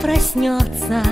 проснется,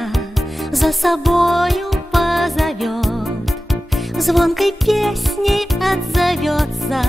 за собою позовет, Звонкой песней отзовется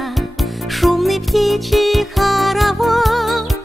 Шумный птичий хоровод.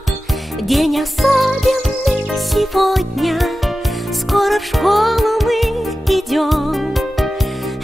День особенный сегодня, Скоро в школу мы идем,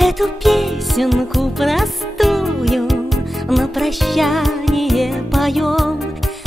Эту песенку простую На прощание поем.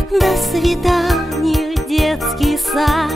До свидания, детский сад,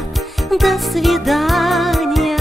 до свидания.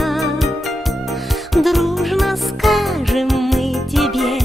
Дружно скажем мы тебе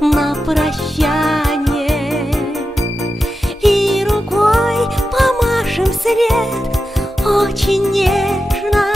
на прощание. И рукой помашем вслед очень нежно.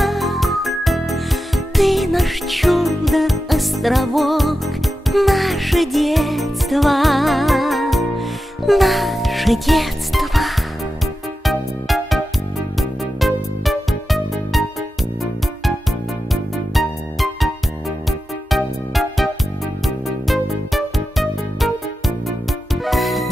Ты наш чудо-островок, наше детство Наше детство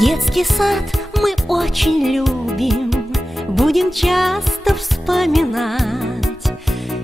Детский сад мы очень любим, Будем часто вспоминать.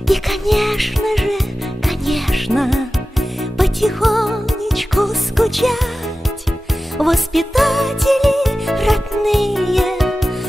И, конечно же, конечно, Потихонечку скучать. Воспитатели родные,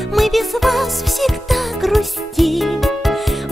Мы без вас всегда грустим.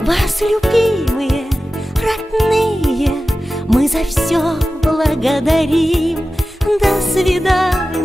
Вас, любимые, родные, Мы за все благодарим. До свидания,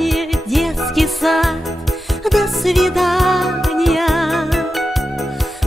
свидания.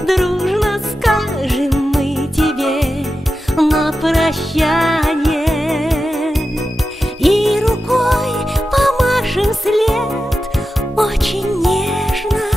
Дружно скажем мы тебе на прощание И рукой помашем след очень нежно.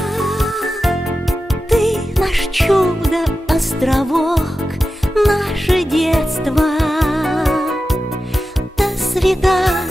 Ты наш чудо-островок, наше детство. До свидания,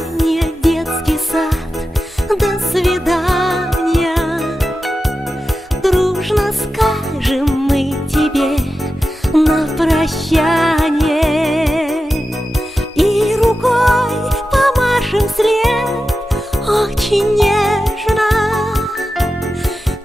очень нежно.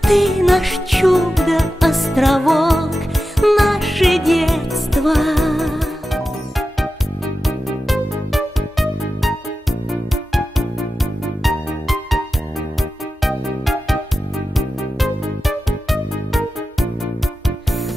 Ты наш чудо-островок, наше детство.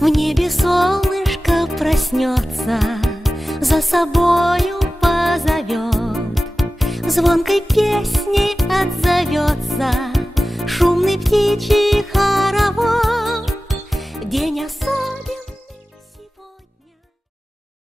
В небе солнышко проснется, За собою позовет, Звонкой песней отзовется Шумный птичий